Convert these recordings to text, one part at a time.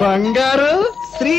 బంగారు శ్రీ.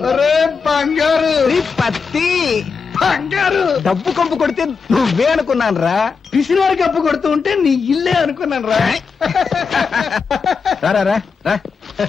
ఒరే బంగారు. శ్రీ పత్తి. బంగారు. డబ్బు కంపు కొడితే నువ్వే అనుకున్నాను రా పిసినారు కప్పు కొడుతూ ఉంటే నీ ఇల్లే అనుకున్నాను రా రా రా, రా రా.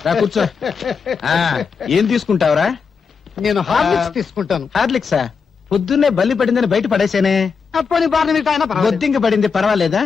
రా కూర్చో. ఆ, ఏం తీసుకుంటావురా? నేను హార్లిక్స్ తీసుకుంటాను. హార్లిక్సా? పొద్దున్నే బల్లి పడిందని బయట పడేసేనే. పోనీ బాగా నీకు ఆయన పర్వాలేదు. బొద్దింక పడింది పర్వాలేదా?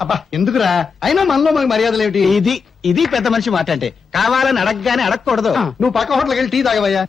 అబ్బా ఎందుకురా? అయినా మనలో మనకి మర్యాదలు ఏమిటి ఇది ఇది పెద్ద మనిషి మాట అంటే. కావాలని అడగగానే అడగకూడదు. ఆ, నువ్వు పక్క హోటల్కి వెళ్ళి టీ తాగవయ్యా.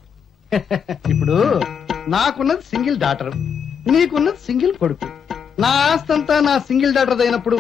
ఇప్పుడు నాకున్నది సింగిల్ డాటర్ నీకున్నది సింగిల్ కొడుకు. నా ఆస్తంతా నా సింగిల్ డాటర్ అయినప్పుడు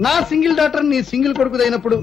నా సింగిల్ డాటర్ నీ సింగిల్ కొడుకు అయినప్పుడు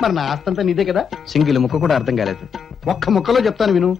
మరి నా ఆస్తంతా నీదే కదా? సింగిల్ ముక్క కూడా అర్థం కాలేదు. ఒక్క ముక్కలో చెప్తాను విను.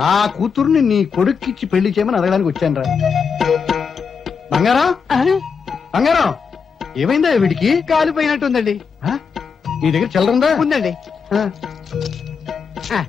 నా కూతుర్ని నీ కొడుక్కిచ్చి పెళ్ళి చేయమని అడగడానికి వచ్చాను రా బంగారం? బంగారం? ఏమైందా వీడికి? కాలిపోయినట్టుందండి. ఆ? నీ దగ్గర చిల్లరుందా ఉందండి. ఆ.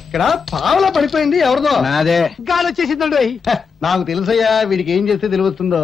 ఇక్కడ పావలా పడిపోయింది ఎవరిదో. నాదే. గాలి వచ్చేసిందండి హ, నాకు తెలుసయ్యా వీడికి ఏం చేస్తే తెలివస్తుందో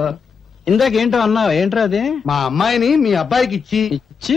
ఇందాకేంటో అన్నావు ఏంట్రా అది? మా అమ్మాయిని మీ అబ్బాయికి ఇచ్చి ఇచ్చి?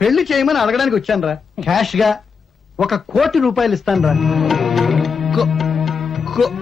పెళ్ళి చేయమని అడగడానికి వచ్చాను రా క్యాష్గా ఒక కోటి రూపాయలు ఇస్తాను రా కో- కో-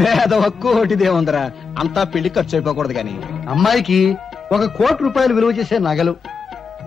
వేద ఒక్కోటిదే ఉందిరా. అంతా పెళ్ళి ఖర్చు అయిపోకూడదు కానీ అమ్మాయికి ఒక కోటి రూపాయలు విలువ చేసే నగలు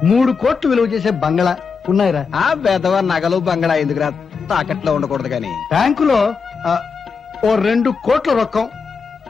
మూడు కోట్లు విలువ చేసే బంగళా ఉన్నాయిరా. ఆ వేదవ నగలు బంగళా ఎందుకురా తాకట్లో ఉండకూడదు కానీ బ్యాంకులో ఆ, ఓ రెండు కోట్ల రొక్కం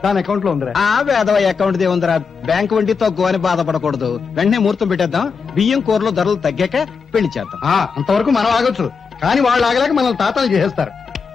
దాని అకౌంట్లో ఉందిరా. ఆ వేదవ అకౌంట్ దే ఉందిరా. బ్యాంక్ వడ్డీ తక్కువ అని బాధపడకూడదు. వెంటనే ముహూర్తం పెట్టేద్దాం. బియ్యం కూరలు ధరలు తగ్గాక పెళ్ళి చేద్దాం. ఆ, అంతవరకు మనం ఆగొచ్చు. కానీ వాళ్ళు ఆగలేక మనల్ని తాతలు చేసేస్తారు.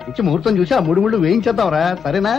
ఇచ్చి ముహూర్తం చూసి ఆ మూడు ముళ్ళు వేయించేద్దాంరా. సరేనా?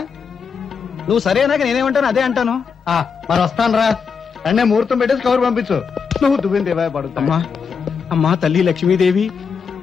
నువ్వు సరేనాక నేనేమంటాను అదే అంటాను. ఆ, మరి వస్తాను రా అన్నే ముహూర్తం పెట్టేసి కవర్ పంపించు. నువ్వు దువ్వింది పడుతా అమ్మా అమ్మా తల్లి లక్ష్మీదేవి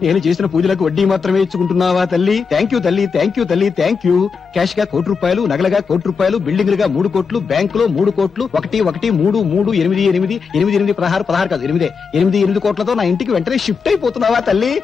నేను చేసిన పూజలకు వడ్డీ మాత్రమే ఇచ్చుకుంటున్నావా తల్లి? థ్యాంక్ యూ తల్లి థ్యాంక్ యూ తల్లి థ్యాంక్ యూ క్యాష్గా కోటి రూపాయలు నగలగా కోటి రూపాయలు బిల్డింగ్లుగా మూడు కోట్లు బ్యాంకులో మూడు కోట్లు ఒకటి ఒకటి మూడు మూడు ఎనిమిది ఎనిమిది ఎనిమిది ఎనిమిది పదహారు పదహారు కాదు ఎనిమిదే. ఎనిమిది ఎనిమిది కోట్లతో నా ఇంటికి వెంటనే షిఫ్ట్ అయిపోతున్నావా తల్లి?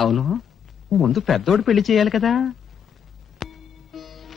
అవును. ముందు పెద్దోడు పెళ్ళి చేయాలి కదా.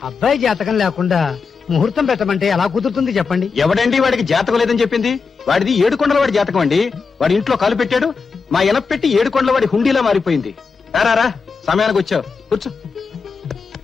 అబ్బాయి జాతకం లేకుండా ముహూర్తం పెట్టమంటే ఎలా కుదురుతుంది చెప్పండి? ఎవడండి వాడికి జాతకం లేదని చెప్పింది? వాడిది ఏడు కొండల వాడి జాతకం అండి. వాడి ఇంట్లో కాలు పెట్టాడు. మా ఎనప్ పెట్టి ఏడు కొండల వాడి హుండీలా మారిపోయింది. రారా సమయానికి వచ్చావు. కూర్చో.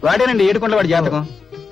వాడేనండి ఏడు కొండల వాడి జాతకం.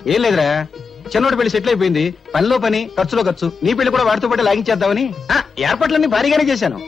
ఏం లేదురా. చిన్నోడు పెళ్ళి సెటిల్ అయిపోయింది. పనిలో పని ఖర్చులో ఖర్చు. నీ పెళ్ళి కూడా వాడితో పాటు లాగించేద్దామని ఆ, ఏర్పాట్లన్నీ భారీగానే చేశాను.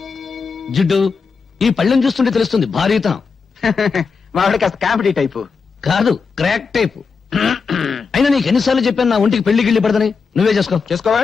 జిడ్డు ఈ పళ్ళెం చూస్తుంటే తెలుస్తుంది భారీతనం వాడు కాస్త కామెడీ టైపు. కాదు క్రాక్ టైప్. అయినా నీకు ఎన్నిసార్లు చెప్పాను నా ఒంటికి పెళ్ళి గిళ్ళి పడదని? నువ్వే చేసుకో. చేసుకోవా?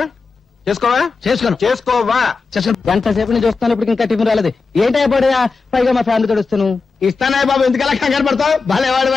చేసుకోవా? చేసుకోను. చేసుకోవా? చేసుకో గంట సేపు నుంచి వస్తాను ఇప్పుడు ఇంకా టిఫిన్ రాలేదు. ఏంటో పడయా పైగా మా ఫ్యామిలీ తోడు వస్తాను. ఇస్తానా బాబు? ఎందుకలా కంగారు పడతావు? బాలేవాడు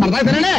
సరదా సరేనే?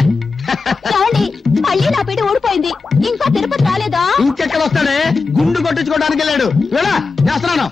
ఏమండి మళ్ళీ నా పిడి ఊడిపోయింది. ఇంకా తిరుపతి రాలేదా? ఇంకెక్కడ వస్తాడే? గుండు కొట్టించుకోవడానికి వెళ్ళాడు. వెళ్ళా చేస్తున్నాను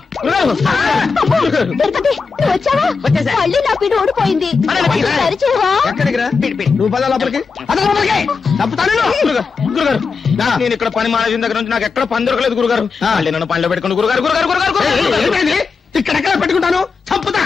అబ్బో, తిరుపతి నువ్వు వచ్చావా? వచ్చేసా. మళ్ళీ నా పిడి ఊడిపోయింది. అరే, కొంచెం రా. సరిచేయవా? ఎక్కడికి రా? నువ్వు పద లోపలికి. పద లోపలికి. తప్పుతాను నేను. గురుగారు ఆ. నేను ఇక్కడ పని మానేసిన దగ్గర నుంచి నాకు ఎక్కడ పని దొరకలేదు గురుగారు. ఆ. మళ్ళీ నన్ను పనిలో పెట్టుకుని గురుగారు గురుగారు గురుగారు ఏయ్, ఏయ్, గురుగారు ఏమైంది? ఇక్కడెక్కడ పెట్టుకుంటాను? చంపుతా.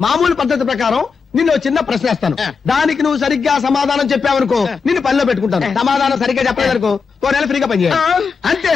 మామూలు పద్ధతి ప్రకారం నిన్ను చిన్న ప్రశ్న వేస్తాను. దానికి నువ్వు సరిగ్గా సమాధానం చెప్పావనుకో నిన్ను పనిలో పెట్టుకుంటాను. సమాధానం సరిగ్గా చెప్పలేదనుకో ఓ నెల ఫ్రీగా పని చేయాలి. అంతే.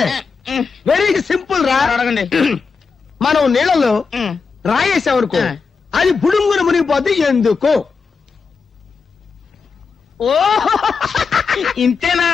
వెరీ సింపుల్ రా. అడగండి. మనం నీళ్ళలో. రాయేసామనుకో. అది బుడుంగున మునిగిపోద్ది ఎందుకు? ఓ! ఇంతేనా?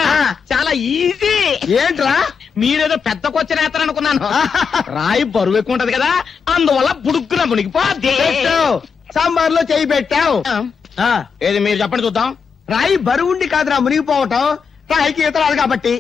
చాలా ఈజీ. ఏంట్రా? మీరేదో పెద్ద కొచ్చిన అనుకున్నాను. రాయి బరువు ఎక్కువ ఉంటది కదా అందువల్ల బుడుక్కున మునిగిపోద్ది. సాంబార్లో చేయి పెట్టావు. ఏది మీరు చెప్పండి చూద్దాం. రాయి బరువుండి కాదురా మునిగిపోవటం. రాయికి ఈత రాదు కాబట్టి.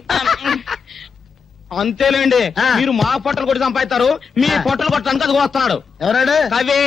అంతేలేండి. మీరు మా పొట్టలు కొట్టి సంపాదిస్తారు. మీ. పొట్టలు కొట్టడానికి అది వస్తున్నాడు ఎవరాడు? కవి.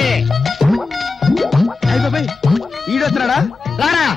ఈడొస్తున్నాడా? రారా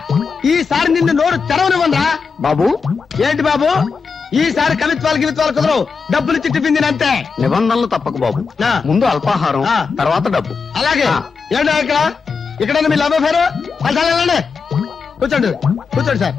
ఈసారి నిన్ను నోరు తెరవనివ్వనరా బాబు? ఏంటి బాబు? ఈసారి కవిత్వాలు గివిత్వాలు కుదరవు. డబ్బులు టిఫిన్ తినంతే. నిబంధనలు తప్పకు బాబు. ఆ. ముందు అల్పాహారం ఆ. తర్వాత డబ్బు. అలాగే. ఆ. ఏంటో ఇక్కడ ఇక్కడ మీ లవ్ అఫేరు? వెళ్ళండి. కూర్చోండి కూర్చోండి సార్.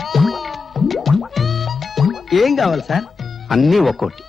ఏం కావాలి సార్? అన్ని ఒక్కోటి.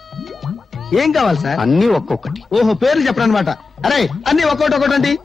ఏం కావాలి సార్? అన్ని ఒక్కొక్కటి. ఓహో పేర్లు చెప్పడం అనమాట అరే అన్ని ఒక్కోటి ఒక్కోటి అండి.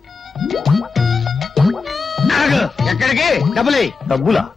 ఎక్కడికి? డబ్బులు. డబ్బులా?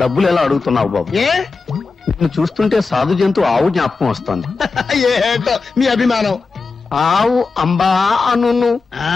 డబ్బులు ఎలా అడుగుతున్నావు బాబు? ఏ? నిన్ను చూస్తుంటే సాధు జంతు ఆవు జ్ఞాపకం వస్తోంది ఏటో మీ అభిమానం ఆవు అంబా అనును ఆ?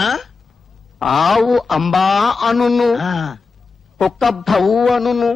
ఆవు అంబా అనును ఆ. కుక్క భవు అనును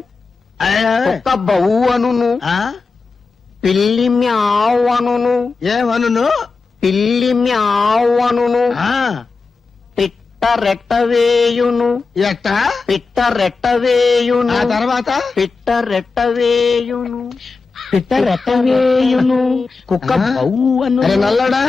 ఆ. కుక్క బవు అనును ఆ? పిల్లి మ్యావ్ అనును ఏమనును పిల్లి మ్యావ్ అనును ఆ. పిట్ట రెట్ట వేయును. ఎట్ట? పిట్ట రెట్ట వేయును. ఆ తర్వాత? పిట్ట రెట్ట వేయును. పిట్ట రెట్టవేయును కుక్క? బౌ అను అరే నల్లాడా.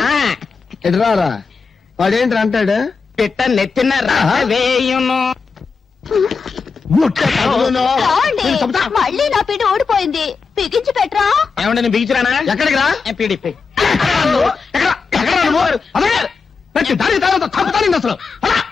ఎదురారా వాడేంటి అంటాడు? పిట్ట నెత్తిన రస వేయును. రాండి మళ్ళీ నా పిండి ఊడిపోయింది. బిగించి పెట్టరా ఏమంటే నేను బిగించరానా ఎక్కడికి రా? పీడిపి ఎక్కడ ఎక్కడ నువ్వు? దాని తర్వాత చంపుతాను అసలు. అలా.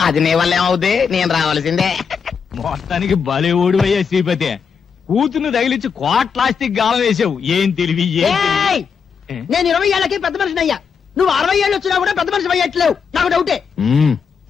అది నీ వల్ల ఏమవుద్ది? నేను రావాల్సిందే. మొత్తానికి భలే ఓడివయ్యా శ్రీపతి. కూతుర్ని తగిలించి కోట్లాస్తికి గాలం వేసావు. ఏం తెలివి? నేను ఇరవై ఏళ్ళకి పెద్ద మనిషిని అయ్యా నువ్వు అరవై ఏళ్ళు వచ్చినా కూడా పెద్ద మనిషి అయ్యట్లేవు. నాకు డౌటే.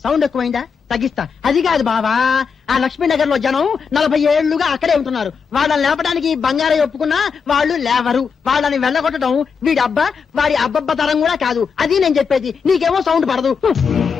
సౌండ్ ఎక్కువైందా? తగ్గిస్తా. అది కాదు బావా. ఆ లక్ష్మీనగర్లో జనం నలభై ఏళ్ళుగా అక్కడే ఉంటున్నారు. వాళ్ళని లేపడానికి బంగారం ఒప్పుకున్నా వాళ్ళు లేవరు. వాళ్ళని వెళ్ళగొట్టడం వీడి అబ్బా వాడి అబ్బబ్బ తరం కూడా కాదు. అది నేను చెప్పేది. నీకేమో సౌండ్ పడదు.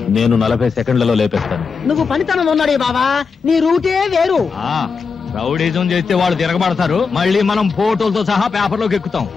నేను నలభై సెకండ్లలో లేపేస్తాను. నువ్వు పనితనం ఉన్నాడే బావా. నీ రూటే వేరు. ఆ, రౌడీజం చేస్తే వాళ్ళు తిరగబడతారు. మళ్ళీ మనం ఫోటోలతో సహా పేపర్లోకి ఎక్కుతాం.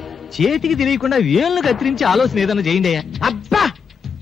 చేతికి తెలియకుండా వేళ్ళు కత్తిరించి ఆలోచన ఏదైనా చేయండి. అబ్బా!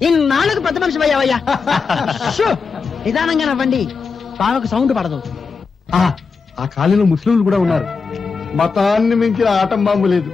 ఇన్నాళ్ళకు పెద్ద మనిషి అయ్యావయ్యా. నిదానంగా నవ్వండి. బావకు సౌండ్ పడదు. ఆ, ఆ కాలనీలో ముస్లింలు కూడా ఉన్నారు. మతాన్ని మించిన ఆటం బాంబు లేదు.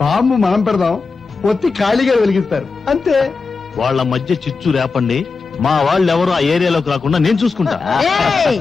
బాంబు మనం పెడదాం పొత్తి ఖాళీగా వెలిగిస్తారు. అంతే. వాళ్ళ మధ్య చిచ్చు రేపండి. మా వాళ్ళు ఎవరు ఆ ఏరియాలోకి రాకుండా నేను చూసుకుంటా. ఏయ్!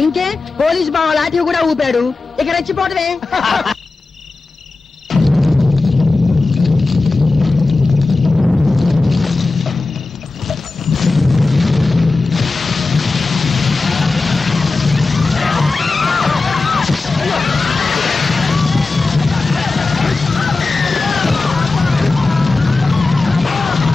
ఇంకే పోలీస్ బావ లాఠీ కూడా ఊపాడు. ఇక రెచ్చిపోవటమే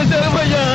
Azerbaycan.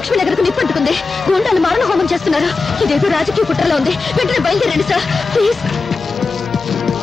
లక్ష్మీ నగర్కు నిప్పంటుకుంది గుండాలు మారణ హోమం చేస్తున్నారు ఇదేదో రాజకీయ కుట్రలో ఉంది వెంటనే బయలుదేరండి సార్ ప్లీజ్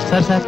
సార్ సార్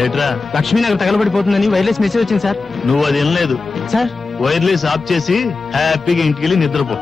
ఏట్రా లక్ష్మీనగర్ తగలబడిపోతుందని వైర్లెస్ మెసేజ్ వచ్చింది సార్ నువ్వు అది వినలేదు సార్ వైర్లెస్ ఆఫ్ చేసి హ్యాపీగా ఇంటికి వెళ్ళి నిద్రపో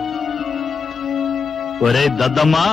ఒరే దద్దమ్మా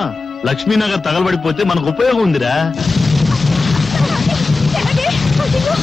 లక్ష్మీనగర్ తగలబడిపోతే మనకు ఉపయోగం ఉందిరా ఏమండి? అయ్యో!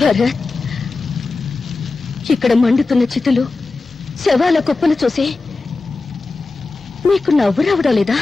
భరత్ ఇక్కడ మండుతున్న చితులు శవాల కుప్పలు చూసి నీకు నవ్వు రావడం లేదా?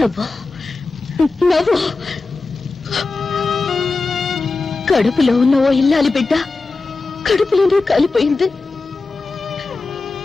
నవ్వు. నవ్వు. కడుపులో ఉన్న ఓ ఇల్లాలి బిడ్డ కడుపులోనే కాలిపోయింది.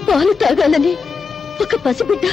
పాలు తాగాలని ఒక పసిబిడ్డ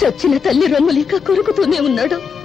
చచ్చిన తల్లి రొమ్ములిక కొరుకుతూనే ఉన్నాడు.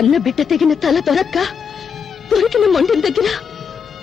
కన్న బిడ్డ తెగిన తల దొరక్క దొరికిన మొండిన దగ్గర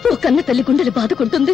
ఓ కన్న తల్లి గుండెలు బాదుకుంటుంది.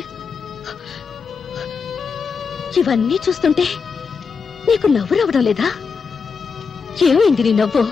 ఇవన్నీ చూస్తుంటే నీకు నవ్వు రావడం లేదా? ఏమైంది నీ నవ్వు?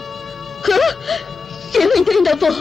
ఏమైంది నీ నవ్వు?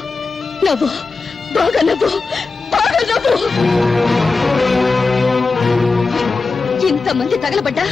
నవ్వు బాగా నవ్వు బాగా నవ్వు. ఇంతమంది తగలబడ్డా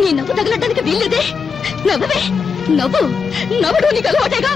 నీ నవ్వు తగలడానికి వీల్లేదే? నవ్వవే నవ్వు నవ్వడు నీకు అలవాటేగా?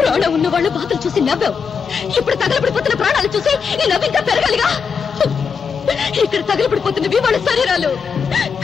ప్రాణం ఉన్న వాళ్ళ బాధలు చూసి నవ్వావు. ఇప్పుడు తగలబడిపోతున్న ప్రాణాలు చూసి నీ నవ్వు ఇంకా పెరగాలిగా. ఇక్కడ తగలబడిపోతున్నవి వాళ్ళ శరీరాలు.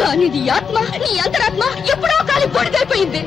కానీ నీ ఆత్మ నీ అంతరాత్మ ఎప్పుడో కాలి పొడిదైపోయింది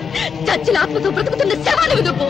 చచ్చిన ఆత్మతో బ్రతుకుతున్న శవాలు నువ్వు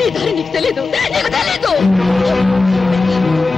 నీ దారి నీకు తెలియదు నీకు తెలియదు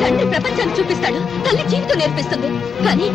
తండ్రి ప్రపంచాన్ని చూపిస్తాడు. తల్లి జీవితం నేర్పిస్తుంది. కానీ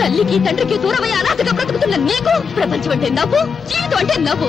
తల్లికి తండ్రికి దూరమై అనాథగా బ్రతుకుతున్న నీకు ప్రపంచం అంటే నవ్వు జీవితం అంటే నవ్వు.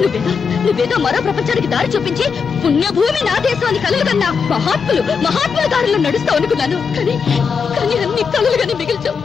నువ్వేదో నువ్వేదో మరో ప్రపంచానికి దారి చూపించి పుణ్యభూమి నా దేశాన్ని కలలుగన్నా మహాత్ములు మహాత్ముల దారిలో నడుస్తావు అనుకున్నాను. కానీ కానీ అన్ని కళలుగానే మిగిల్చావు.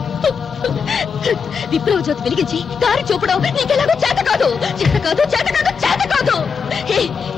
విప్లవ జ్యోతి వెలిగించి దారి చూపడం నీకెలాగో చేత కాదు. చేత కాదు చేత కాదు చేత కాదు.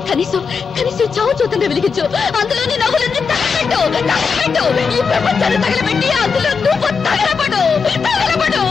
కనీసం కనీసం చావు చూతంగా వెలిగించు. అందులో నీ నవ్వులన్నీ తగలబెట్టు తగలబెట్టు. ఈ ప్రపంచాన్ని తగలబెట్టి అందులో నువ్వు తగలబడు తగలబడు.